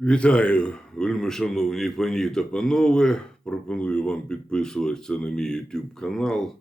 Вітаю, вельми шановні пані та панове. Пропоную вам підписуватися на мій YouTube канал,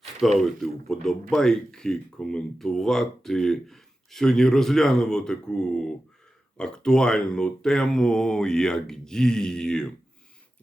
ставити вподобайки, коментувати. Сьогодні розглянемо таку актуальну тему, як дії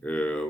е,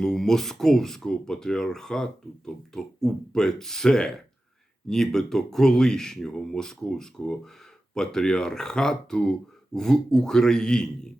ну, московського патріархату, тобто УПЦ, нібито колишнього московського патріархату в Україні.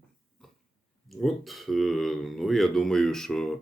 От, е, ну, я думаю, що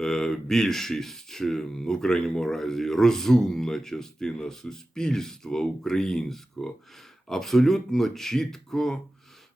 е, більшість, е, в крайньому разі, розумна частина суспільства українського абсолютно чітко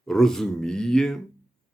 розуміє,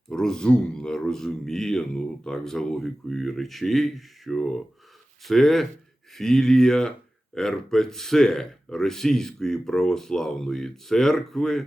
розумно розуміє, ну так, за логікою речей, що це філія РПЦ Російської православної церкви.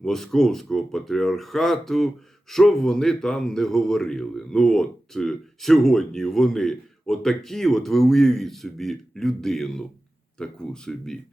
Московського патріархату, що б вони там не говорили. Ну от е, сьогодні вони отакі, от ви уявіть собі людину, таку собі,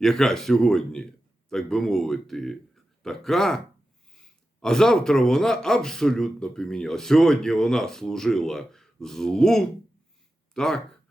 яка сьогодні, так би мовити, така, а завтра вона абсолютно поміняла. Сьогодні вона служила злу, так,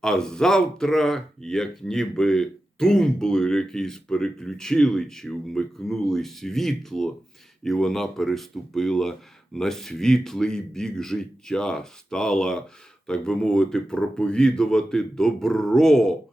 а завтра, як ніби тумблер якийсь переключили чи вмикнули світло, і вона переступила на світлий бік життя, стала, так би мовити, проповідувати добро,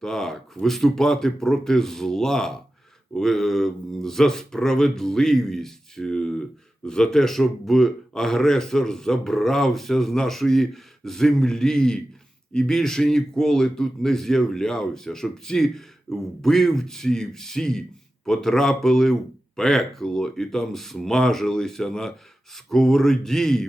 так, виступати проти зла, е, за справедливість, е, за те, щоб агресор забрався з нашої землі і більше ніколи тут не з'являвся, щоб ці вбивці всі потрапили в пекло і там смажилися на сковороді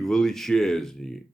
величезній.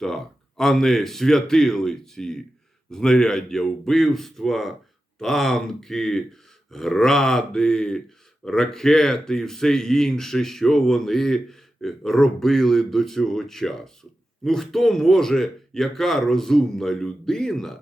Так, а не святили ці знаряддя вбивства, танки, гради, ракети і все інше, що вони е, робили до цього часу. Ну, хто може, яка розумна людина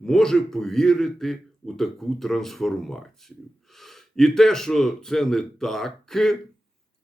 може повірити у таку трансформацію? І те, що це не так,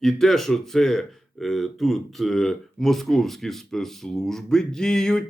і те, що це е, тут е, московські спецслужби діють,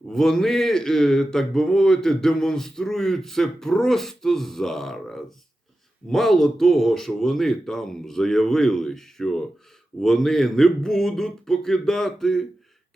вони, е, так би мовити, демонструють це просто зараз. Мало того, що вони там заявили, що вони не будуть покидати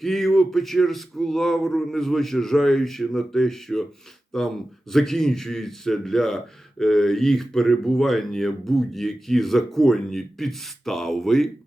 Києво-Печерську лавру, незважаючи на те, що там закінчуються для е, їх перебування будь-які законні підстави,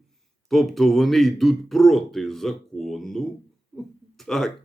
тобто вони йдуть проти закону. Так.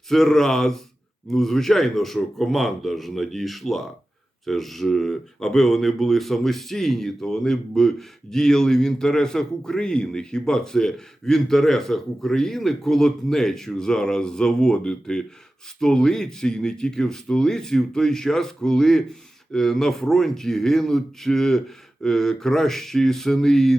Це раз. Ну, звичайно, що команда ж надійшла. Це ж, е, аби вони були самостійні, то вони б діяли в інтересах України. Хіба це в інтересах України колотнечу зараз заводити в столиці, і не тільки в столиці, в той час, коли е, на фронті гинуть е, кращі сини і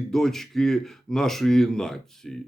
дочки нашої нації?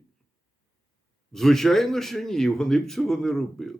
Звичайно, що ні, вони б цього не робили.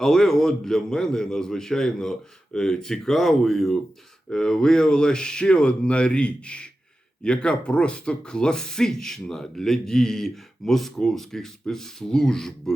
Але от для мене надзвичайно е, цікавою е, виявила ще одна річ, яка просто класична для дії московських спецслужб.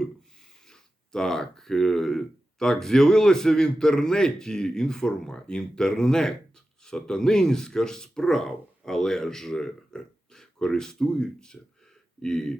Так, е, так з'явилася в інтернеті інформація. Інтернет, сатанинська ж справа, але ж користуються і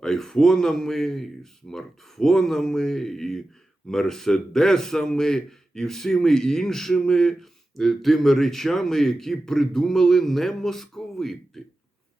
айфонами, і смартфонами, і мерседесами, і всіми іншими е, тими речами, які придумали не московити,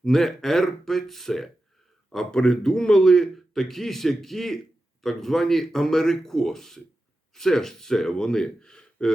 не РПЦ, а придумали такі сякі так звані америкоси. Все ж це вони е,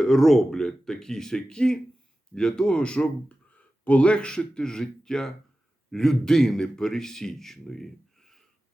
роблять такі сякі для того, щоб полегшити життя людини пересічної.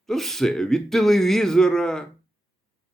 То все від телевізора,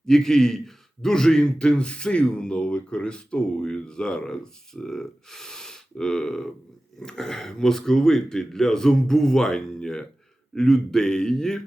який дуже інтенсивно використовують зараз е, е, московити для зомбування людей.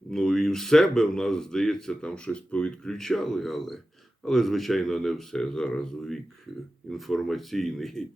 Ну і в себе в нас, здається, там щось повідключали, але Але, звичайно, не все. Зараз у вік інформаційний.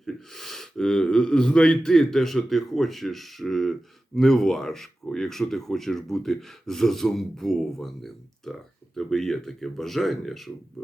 Е, Знайти те, що ти хочеш, е, не важко, якщо ти хочеш бути зазомбованим. Так, тебе є таке бажання, щоб е,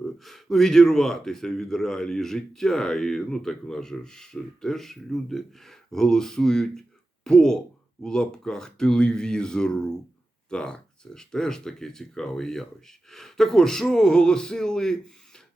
ну, відірватися від реалій життя. І ну так в нас же теж люди голосують по в лапках телевізору. Так, це ж теж таке цікаве явище. Так от, що оголосили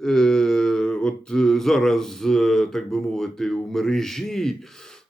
е, от е, зараз, е, так би мовити, у мережі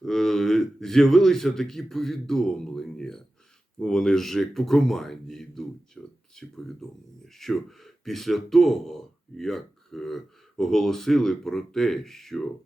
е, з'явилися такі повідомлення. Ну, вони ж як по команді йдуть, от ці повідомлення, що після того, як е, оголосили про те, що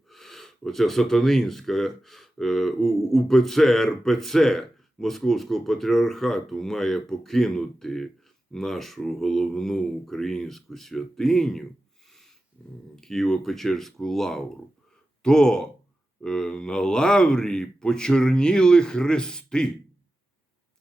оця сатанинська е, УПЦ РПЦ Московського патріархату має покинути нашу головну українську святиню Києво-Печерську лавру, то е, на лаврі почорніли хрести.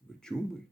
Ви чумаєте?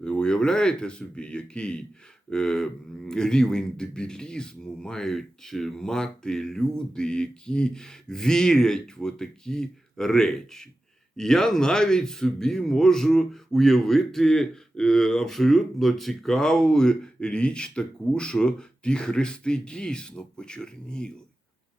Ви уявляєте собі, який е, рівень дебілізму мають е, мати люди, які вірять в отакі речі? Я навіть собі можу уявити е, абсолютно цікаву річ таку, що ті хрести дійсно почорніли.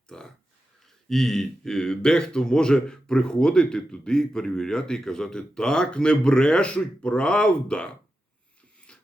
Так. І е, дехто може приходити туди і перевіряти і казати, так, не брешуть, правда.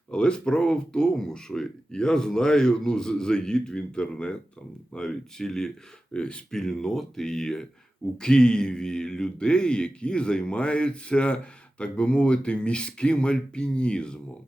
Але справа в тому, що я знаю, ну, зайдіть в інтернет, там навіть цілі е, спільноти є у Києві людей, які займаються, так би мовити, міським альпінізмом.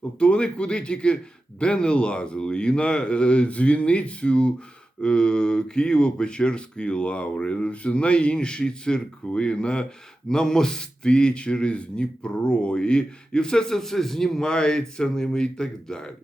Тобто вони куди тільки де не лазили, і на е, дзвіницю Києво-Печерської лаври, на інші церкви, на, на мости через Дніпро, і, і все це все знімається ними і так далі.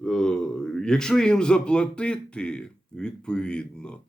Е, якщо їм заплатити відповідно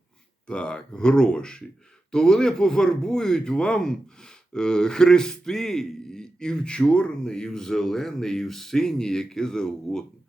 так, гроші, то вони пофарбують вам е, хрести і в чорне, і в зелене, і в синє, яке завгодно.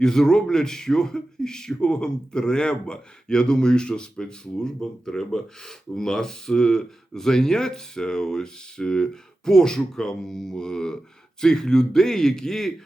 І зроблять, що, що вам треба. Я думаю, що спецслужбам треба в нас е, зайнятися ось е, пошуком е, цих людей, які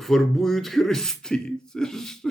фарбують хрести. Це ж,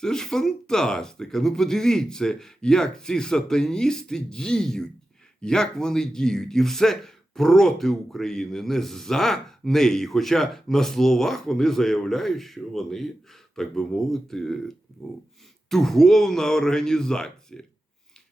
це ж фантастика. Ну подивіться, як ці сатаністи діють, як вони діють. І все проти України, не за неї. Хоча на словах вони заявляють, що вони, так би мовити, ну, духовна організація.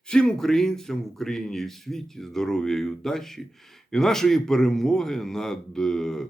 Всім українцям в Україні і в світі здоров'я і удачі і нашої перемоги над е,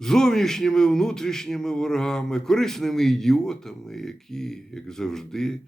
зовнішніми внутрішніми ворогами, корисними ідіотами, які, як завжди,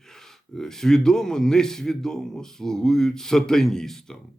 е, свідомо, несвідомо слугують сатаністам.